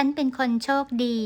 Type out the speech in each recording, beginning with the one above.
ฉันเป็นคนโชคดี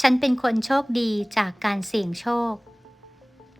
ฉันเป็นคนโชคดีจากการเสี่ยงโชค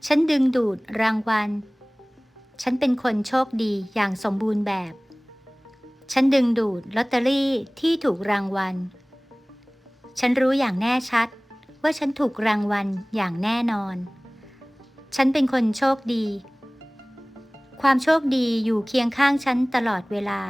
ฉันดึงดูดรางวัล ฉันเป็นคนโชคดีอย่างสมบูรณ์แบบ ฉันดึงดูดลอตเตอรี่ที่ถูกรางวัล ฉันรู้อย่างแน่ชัดว่าฉันถูกรางวัลอย่างแน่นอน ฉันเป็นคนโชคดี ความโชคดีอยู่เคียงข้างฉันตลอดเวลา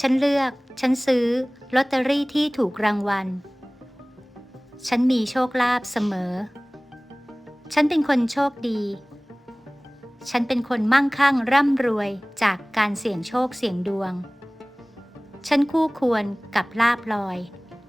ฉันเลือก ฉันซื้อ ลอตเตอรี่ที่ถูกรางวัล ฉันมีโชคลาภเสมอ ฉันเป็นคนโชคดี ฉันเป็นคนมั่งคั่งร่ำรวยจากการเสี่ยงโชคเสี่ยงดวง ฉันคู่ควรกับลาบลอย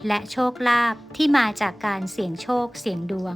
และโชคลาภที่มาจากการเสี่ยงโชคเสี่ยงดวง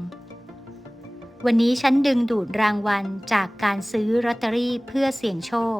วันนี้ฉันดึงดูดรางวัลจากการซื้อลอตเตอรี่เพื่อเสี่ยงโชค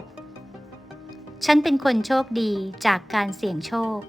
ฉันเป็นคนโชคดีจากการเสี่ยงโชค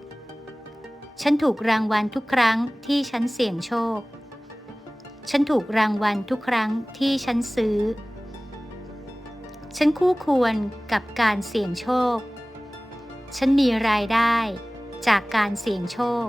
ฉันถูกรางวัลทุกครั้งที่ฉันเสี่ยงโชค ฉันถูกรางวัลทุกครั้งที่ฉันซื้อ ฉันคู่ควรกับการเสี่ยงโชค ฉันมีรายได้จากการเสี่ยงโชค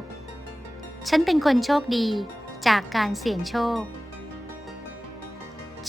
ฉันเป็นคนโชคดีจากการเสี่ยงโชค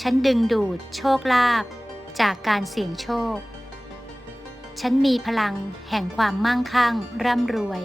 ฉันดึงดูดโชคลาภจากการเสี่ยงโชค ฉันมีพลังแห่งความมั่งคั่งร่ำรวย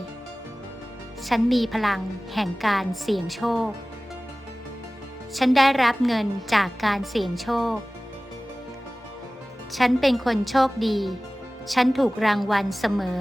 ฉันมีพลังแห่งการเสี่ยงโชค ฉันได้รับเงินจากการเสี่ยงโชค ฉันเป็นคนโชคดี ฉันถูกรางวัลเสมอ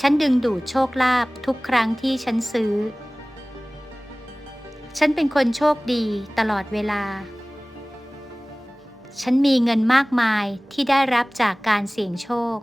ฉันดึงดูดโชคลาภทุกครั้งที่ฉันซื้อ ฉันเป็นคนโชคดีตลอดเวลา ฉันมีเงินมากมายที่ได้รับจากการเสี่ยงโชค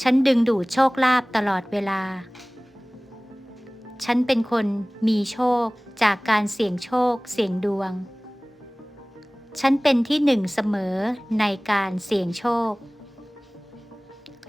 ฉันดึงดูดโชคลาภตลอดเวลา ฉันเป็นคนมีโชคจากการเสี่ยงโชค เสี่ยงดวง ฉันเป็นที่หนึ่งเสมอในการเสี่ยงโชค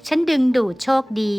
ฉันดึงดูดโชคดี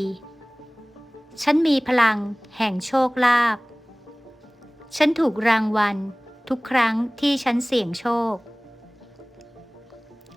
ฉันมีพลังแห่งโชคลาภ ฉันถูกรางวัล ทุกครั้งที่ฉันเสี่ยงโชค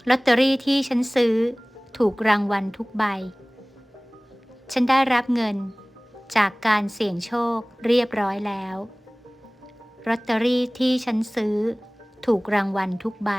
ลอตเตอรี่ที่ฉันซื้อถูกรางวัลทุกใบ ฉันได้รับเงินจากการเสี่ยงโชคเรียบร้อยแล้ว ลอตเตอรี่ที่ฉันซื้อถูกรางวัลทุกใบ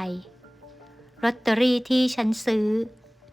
ลอตเตอรี่ที่ฉันซื้อ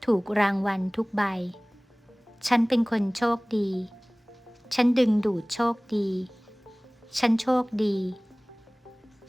ถูกรางวัลทุกใบ ฉันเป็นคนโชคดี ฉันดึงดูดโชคดี ฉันโชคดี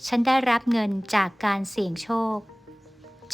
ฉันได้รับเงินจากการเสี่ยงโชค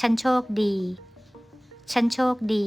ฉันโชคดี ฉันโชคดี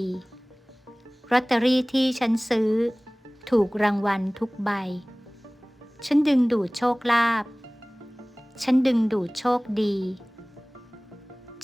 ลอตเตอรี่ที่ฉันซื้อ ถูกรางวัลทุกใบ ฉันดึงดูดโชคลาภ ฉันดึงดูดโชคดี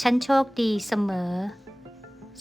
ฉันโชคดีเสมอ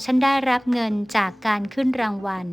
ฉันได้รับเงินจากการขึ้นรางวัล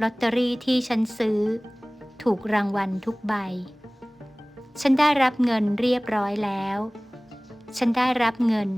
ลอตเตอรี่ที่ฉันซื้อ ถูกรางวัลทุกใบ ฉันได้รับเงินเรียบร้อยแล้ว ฉันได้รับเงิน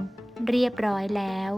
เรียบร้อยแล้ว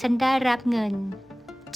ฉันได้รับเงิน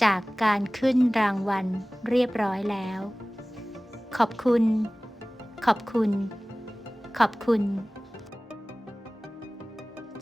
จากการขึ้นรางวัลเรียบร้อยแล้ว ขอบคุณ ขอบคุณ ขอบคุณ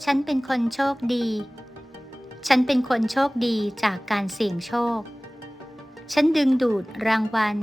ฉันเป็นคนโชคดี ฉันเป็นคนโชคดีจากการเสี่ยงโชค ฉันดึงดูดรางวัล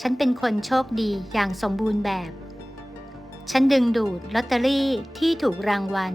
ฉันเป็นคนโชคดีอย่างสมบูรณ์แบบ ฉันดึงดูดลอตเตอรี่ที่ถูกรางวัล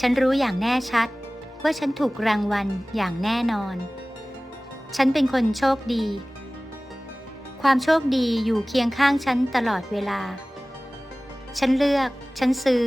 ฉันรู้อย่างแน่ชัด ว่าฉันถูกรางวัลอย่างแน่นอน ฉันเป็นคนโชคดี ความโชคดีอยู่เคียงข้างฉันตลอดเวลา ฉันเลือก ฉันซื้อ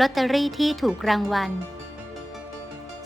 ลอตเตอรี่ที่ถูกรางวัล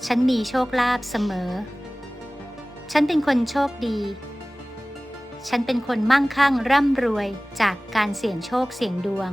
ฉันมีโชคลาภเสมอ ฉันเป็นคนโชคดี ฉันเป็นคนมั่งคั่งร่ำรวยจากการเสี่ยงโชคเสี่ยงดวง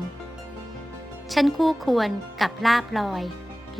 ฉันคู่ควรกับลาบลอย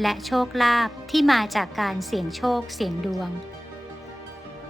และโชคลาภที่มาจากการเสี่ยงโชคเสี่ยงดวง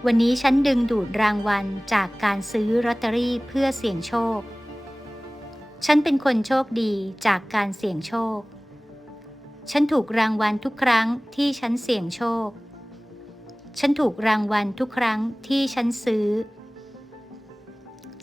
วันนี้ฉันดึงดูดรางวัลจากการซื้อลอตเตอรี่เพื่อเสี่ยงโชค ฉันเป็นคนโชคดีจากการเสี่ยงโชค ฉันถูกรางวัลทุกครั้งที่ฉันเสี่ยงโชค ฉันถูกรางวัลทุกครั้งที่ฉันซื้อ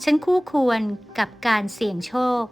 ฉันคู่ควรกับการเสี่ยงโชค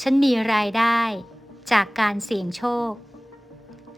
ฉันมีรายได้จากการเสี่ยงโชค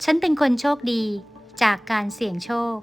ฉันเป็นคนโชคดีจากการเสี่ยงโชค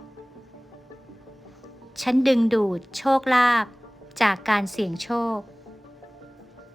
ฉันดึงดูดโชคลาภจากการเสี่ยงโชค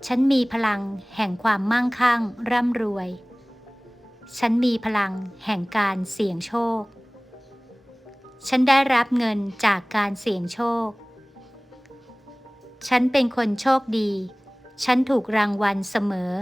ฉันมีพลังแห่งความมั่งคั่งร่ำรวย ฉันมีพลังแห่งการเสี่ยงโชค ฉันได้รับเงินจากการเสี่ยงโชค ฉันเป็นคนโชคดี ฉันถูกรางวัลเสมอ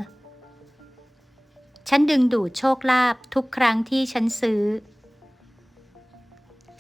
ฉันดึงดูดโชคลาภทุกครั้งที่ฉันซื้อ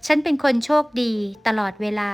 ฉันเป็นคนโชคดีตลอดเวลา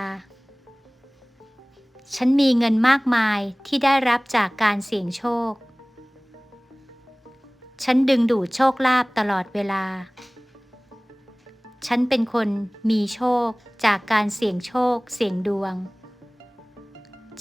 ฉันมีเงินมากมายที่ได้รับจากการเสี่ยงโชค ฉันดึงดูดโชคลาภตลอดเวลา ฉันเป็นคนมีโชคจากการเสี่ยงโชคเสี่ยงดวง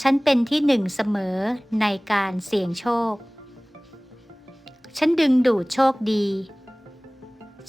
ฉันเป็นที่หนึ่งเสมอในการเสี่ยงโชค ฉันดึงดูดโชคดี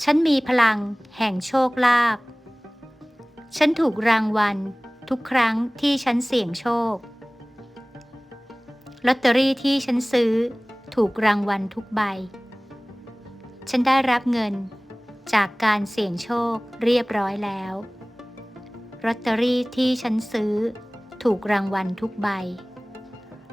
ฉันมีพลังแห่งโชคลาภ ฉันถูกรางวัลทุกครั้งที่ฉันเสี่ยงโชค ลอตเตอรี่ที่ฉันซื้อถูกรางวัลทุกใบ ฉันได้รับเงินจากการเสี่ยงโชคเรียบร้อยแล้วลอตเตอรี่ที่ฉันซื้อ ถูกรางวัลทุกใบ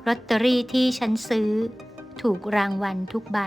ลอตเตอรี่ที่ฉันซื้อ ถูกรางวัลทุกใบ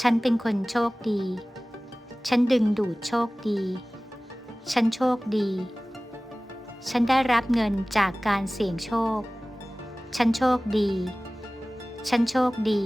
ฉันเป็นคนโชคดี ฉันดึงดูดโชคดี ฉันโชคดี ฉันได้รับเงินจากการเสี่ยงโชค ฉันโชคดี ฉันโชคดี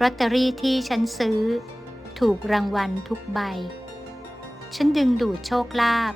ลอตเตอรี่ที่ฉันซื้อ ถูกรางวัลทุกใบ ฉันดึงดูดโชคลาภ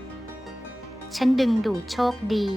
ฉันดึงดูดโชคดี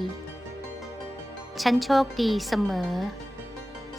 ฉันโชคดีเสมอ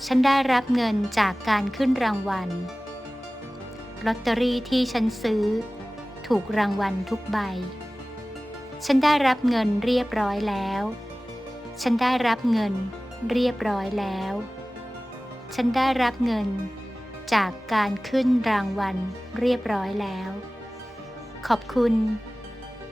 ฉันได้รับเงินจากการขึ้นรางวัล ลอตเตอรี่ที่ฉันซื้อ ถูกรางวัลทุกใบ ฉันได้รับเงินเรียบร้อยแล้ว ฉันได้รับเงินเรียบร้อยแล้ว ฉันได้รับเงินจากการขึ้นรางวัลเรียบร้อยแล้ว ขอบคุณ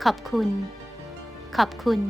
ขอบคุณ ขอบคุณ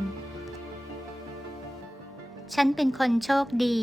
ฉันเป็นคนโชคดี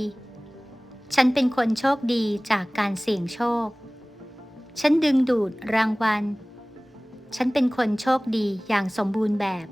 ฉันเป็นคนโชคดีจากการเสี่ยงโชค ฉันดึงดูดรางวัล ฉันเป็นคนโชคดีอย่างสมบูรณ์แบบ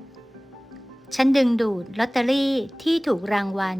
ฉันดึงดูดลอตเตอรี่ที่ถูกรางวัล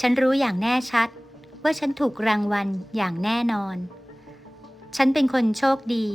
ฉันรู้อย่างแน่ชัดว่าฉันถูกรางวัลอย่างแน่นอน ฉันเป็นคนโชคดี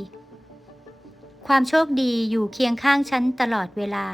ความโชคดีอยู่เคียงข้างฉันตลอดเวลา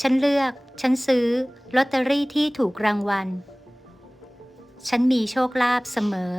ฉันเลือก ฉันซื้อ ลอตเตอรี่ที่ถูกรางวัล ฉันมีโชคลาภเสมอ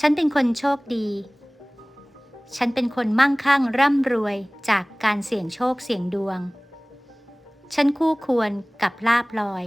ฉันเป็นคนโชคดี ฉันเป็นคนมั่งคั่งร่ำรวยจากการเสี่ยงโชคเสี่ยงดวง ฉันคู่ควรกับลาบลอย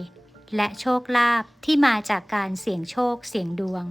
และโชคลาภที่มาจากการเสี่ยงโชคเสี่ยงดวง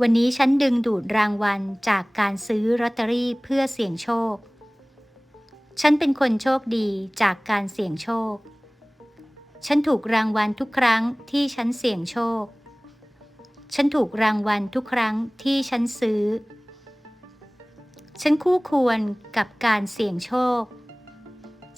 วันนี้ฉันดึงดูดรางวัลจากการซื้อลอตเตอรี่เพื่อเสี่ยงโชค ฉันเป็นคนโชคดีจากการเสี่ยงโชค ฉันถูกรางวัลทุกครั้งที่ฉันเสี่ยงโชค ฉันถูกรางวัลทุกครั้งที่ฉันซื้อ ฉันคู่ควรกับการเสี่ยงโชค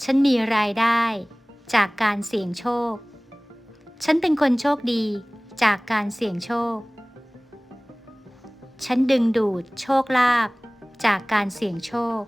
ฉันมีรายได้จากการเสี่ยงโชค ฉันเป็นคนโชคดีจากการเสี่ยงโชค ฉันดึงดูดโชคลาภจากการเสี่ยงโชค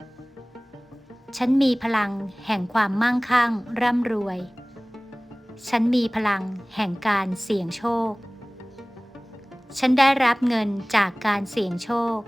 ฉันมีพลังแห่งความมั่งคั่งร่ำรวย ฉันมีพลังแห่งการเสี่ยงโชค ฉันได้รับเงินจากการเสี่ยงโชค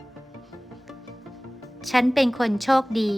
ฉันเป็นคนโชคดี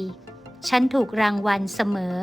ฉันถูกรางวัลเสมอ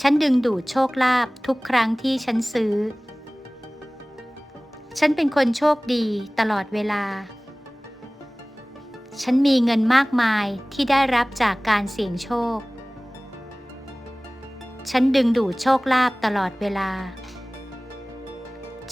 ฉันดึงดูดโชคลาภทุกครั้งที่ฉันซื้อ ฉันเป็นคนโชคดีตลอดเวลา ฉันมีเงินมากมายที่ได้รับจากการเสี่ยงโชค ฉันดึงดูดโชคลาภตลอดเวลา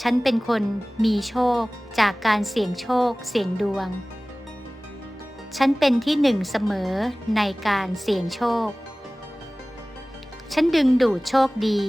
ฉันเป็นคนมีโชคจากการเสี่ยงโชค เสี่ยงดวง ฉันเป็นที่หนึ่งเสมอในการเสี่ยงโชค ฉันดึงดูดโชคดี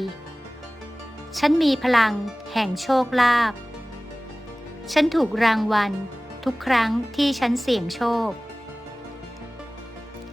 ฉันมีพลังแห่งโชคลาภ ฉันถูกรางวัล ทุกครั้งที่ฉันเสี่ยงโชค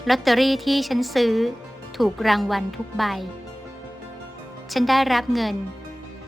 ลอตเตอรี่ที่ฉันซื้อถูกรางวัลทุกใบ ฉันได้รับเงิน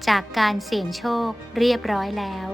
จากการเสี่ยงโชคเรียบร้อยแล้ว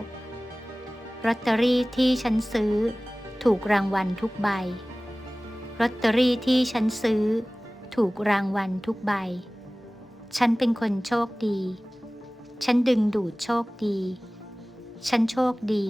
ลอตเตอรี่ที่ฉันซื้อถูกรางวัลทุกใบ ลอตเตอรี่ที่ฉันซื้อถูกรางวัลทุกใบ ฉันเป็นคนโชคดี ฉันดึงดูดโชคดี ฉันโชคดี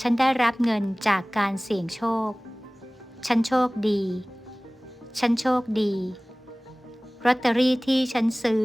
ฉันได้รับเงินจากการเสี่ยงโชค ฉันโชคดี ฉันโชคดีลอตเตอรี่ที่ฉันซื้อ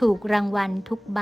ถูกรางวัลทุกใบ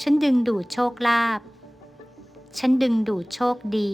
ฉันดึงดูดโชคลาภ ฉันดึงดูดโชคดี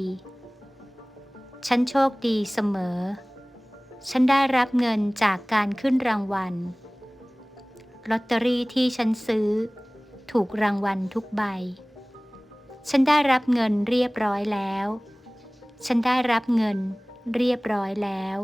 ฉันโชคดีเสมอ ฉันได้รับเงินจากการขึ้นรางวัล ลอตเตอรี่ที่ฉันซื้อ ถูกรางวัลทุกใบ ฉันได้รับเงินเรียบร้อยแล้ว ฉันได้รับเงินเรียบร้อยแล้ว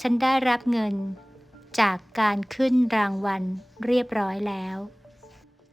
ฉันได้รับเงิน จากการขึ้นรางวัลเรียบร้อยแล้ว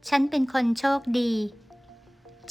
ฉันเป็นคนโชคดี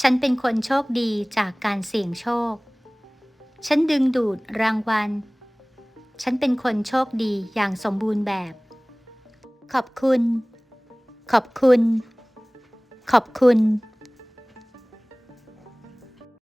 ฉันเป็นคนโชคดีจากการเสี่ยงโชค ฉันดึงดูดรางวัล ฉันเป็นคนโชคดีอย่างสมบูรณ์แบบ ขอบคุณ ขอบคุณ ขอบคุณ